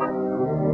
Música